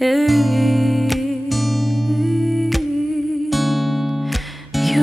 You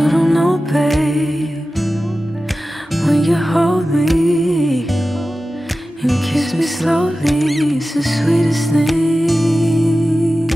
don't know, babe, when you hold me and kiss me slowly, it's the sweetest thing.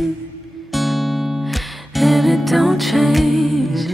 And it don't change.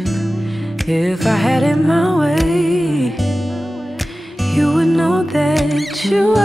If I had it my way, you would know that you.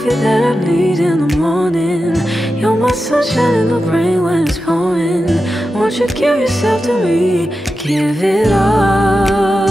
Coffee that I need in the morning. You're my sunshine in the rain when it's pouring. Won't you give yourself to me? Give it all.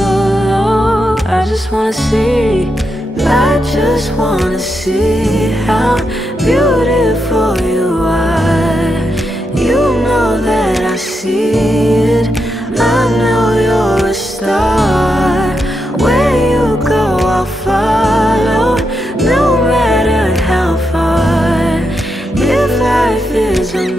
I just wanna see. I just wanna see how beautiful you are. You know that I see it. I know you're a star.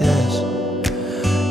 Yes.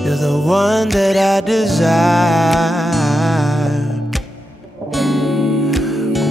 You're the one that I desire.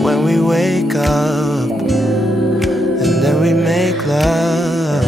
When we wake up and then we make love,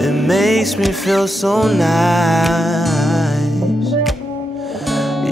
it makes me feel so nice.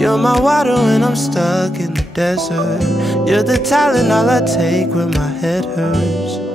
You're my water when I'm stuck in the desert. You're the Tylenol I take when my head hurts.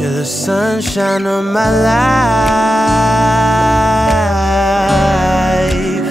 You're the sunshine of my life.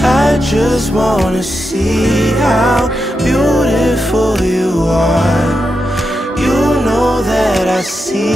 I just wanna see how beautiful you are. You know that I see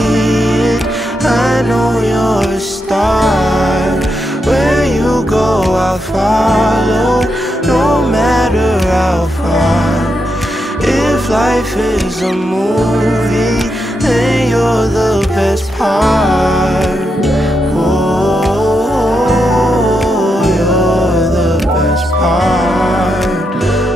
it. I know you're a star. Where you go, I'll follow, no matter how far. If life is a movie,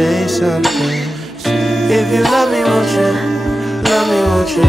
say something? If you love me, won't you? Love me, won't you?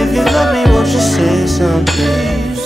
If you love me, won't you say something?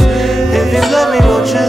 If you love me, won't you?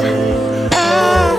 Ah,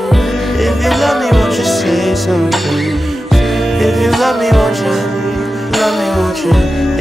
If you love me, won't you say something? If you love me, won't you? Love me, won't you?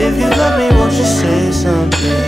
If you love me, won't you say something?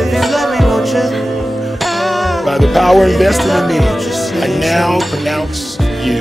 If you love me, won't you? Ah, By the power invested in me, Won't you say I now pronounce you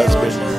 husband.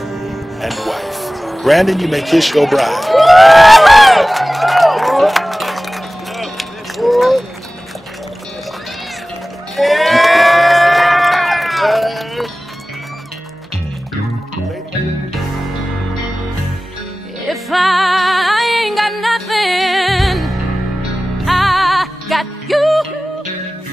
Brandon, you may kiss your bride.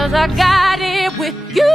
Cause I got it with you.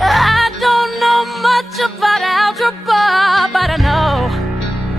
I don't know much about algebra, but I know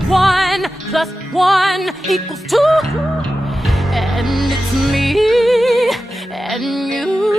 one plus one equals two. And it's me and you.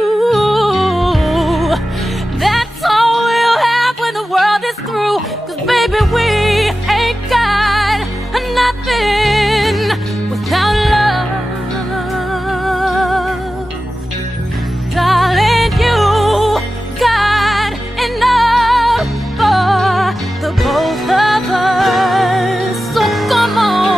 That's all we'll have when the world is through. Cause baby, we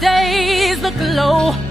days look low.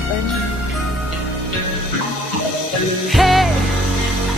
Brandon. Hey,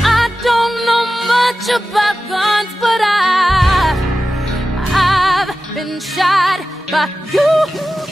I don't know much about guns, but I, I've been shot by you.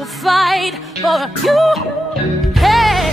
Will fight for you. Hey,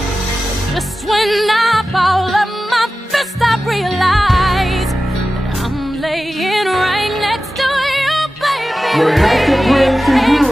just when I fall up my fist, I realize that I'm laying right next to you, baby. We have to bring to you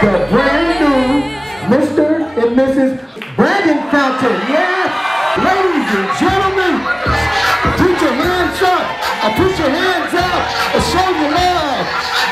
the brand new Mr. and Mrs. Brandon Fountain. Yes, ladies and gentlemen, put your hands up. I put your hands up. I show you love.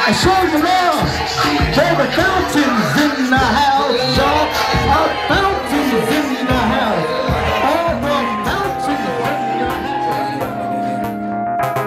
I show you love. Fountains in the house, y'all. Fountains in the house. All the fountains.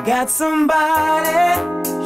Got somebody,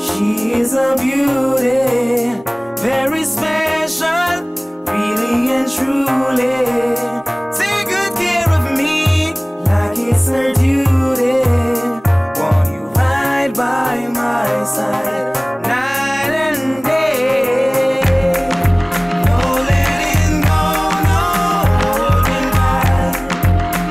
she is a beauty, very special, really and truly. Take good care of me like it's her duty.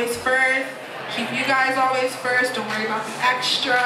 Always first. Keep you guys always first. Don't worry about the extra.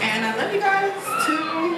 And I love you guys too.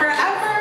Forever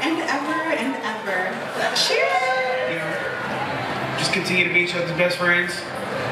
and ever and ever. Cheers. know, just continue to be each other's best friends.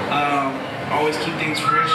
Um, always keep things fresh.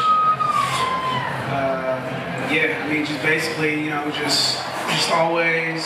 Uh, yeah, I mean, just basically, you know, just just always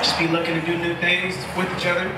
just be looking to do new things with each other.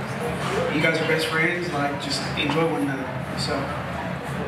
You guys are best friends. Like, just enjoy one another. So,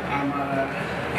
I'm uh,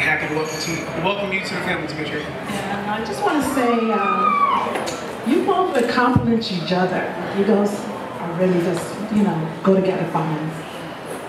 happy to welcome, to welcome you to the family, Dimitri. And I just want to say, um, you both would complement each other. You guys are really just, you know, go together fine.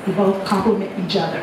You both complement each other.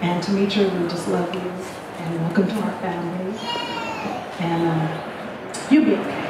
And Demetri, we just love you and welcome to our family. And uh, you'll be okay.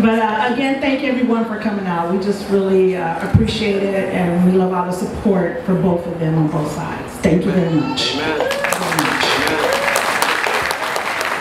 But uh, again, thank everyone for coming out. We just really uh, appreciate it and we love all the support for both of them on both sides. Thank you very much. Uh,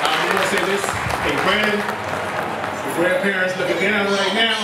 I want to say this. Hey, Brandon, your grandparents looking down right now.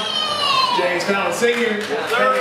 James Fallon Sr. Yes, sir.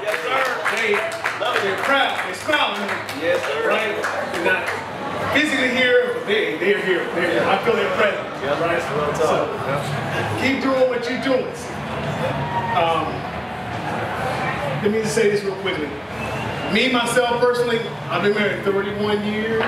Yes, sir. They, they're proud. They're smiling. Yes, sir. Right? They're not physically here, but they, they're here. They're here. I feel their presence. Yeah, right? So, keep doing what you're doing. Um, let me just say this real quickly. Me, myself, personally, I've been married 31 years.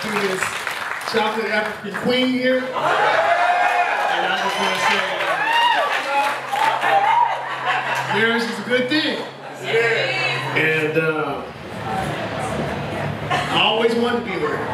To this chocolate African queen here. And I just want to say, marriage is a good thing. And uh, I always wanted to be married.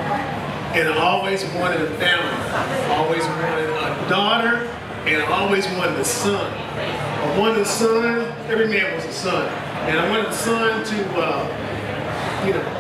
And I always wanted a family. I always wanted a daughter, and I always wanted a son. I wanted a son, every man was a son. And I wanted a son to, uh, you know,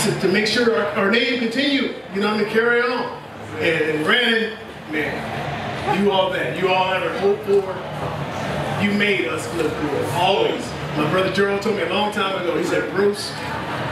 to, to, make sure our, our name continued, you know, to carry on. And, and Brandon, man, you all that, you all ever hoped for, you made us look good, always. My brother Gerald told me a long time ago, he said, Bruce,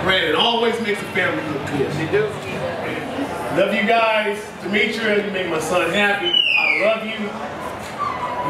Brandon always makes the family look good. Yes, he do. Love you guys. Demetria, you make my son happy. I love you.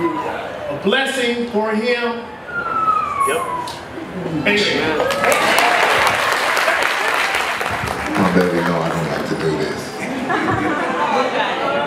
You're a blessing for him. Yep. Amen. My baby know I don't like to do this.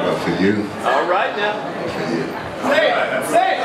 but for you, All right now. for you, Say it. Say it.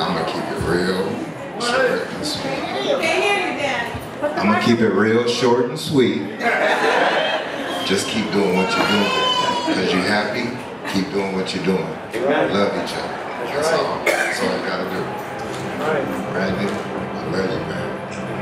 I'm gonna keep it real short and sweet. I'm gonna keep it real short and sweet. Just keep doing what you're doing. Cause you're happy, keep doing what you're doing. Right. Love each other. That's, That's right. all. That's all I gotta do. Right. Brandon, I love you, man.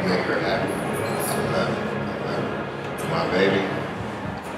You make her happy. I love you. I love you. My baby,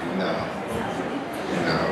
you know. You know.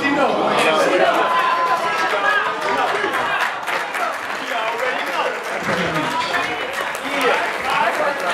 She knows. She knows.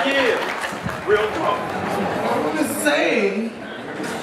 Yeah, real talk. I want to say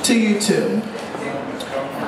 to you two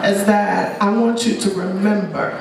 is that I want you to remember.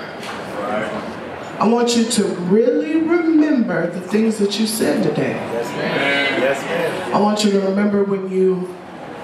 I want you to really remember the things that you said today. Yes, ma'am. I want you to remember when you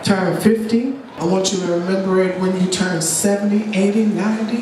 turn 50. I want you to remember it when you turn 70, 80, 90.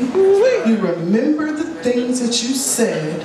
You remember the things that you said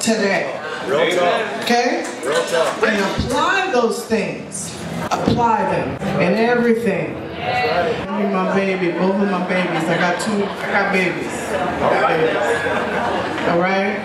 today. Real talk. Okay? Real talk. And apply those things. Apply them in everything. Give me my baby, both of my babies. I got two, I got babies. I got babies. All right?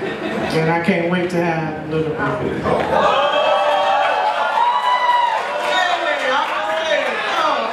And I can't wait to have little babies.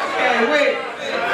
Okay, wait,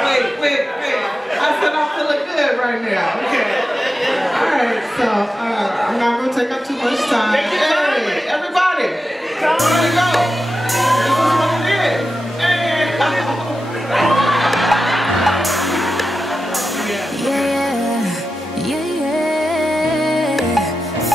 wait, wait, wait. I said I'm feeling good right now. Okay. All right, so uh, I'm not gonna take up too much time. Hey, everybody, here we go. Yeah, yeah, yeah.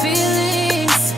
Feelings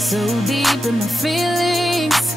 so deep in my feelings.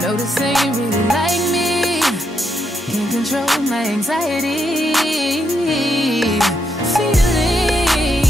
Notice ain't really like me. Can't control my anxiety. Feeling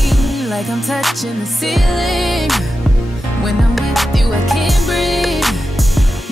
like I'm touching the ceiling. When I'm with you, I can't breathe.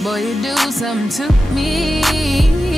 Boy, you do something to me.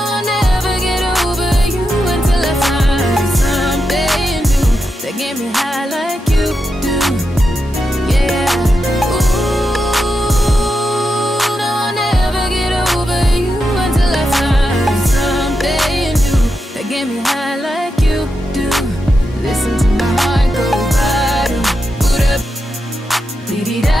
Beat da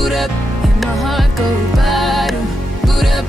boot up, and my heart go bottom, boot up,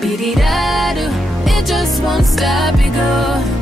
beat it out, it just won't stop, it go.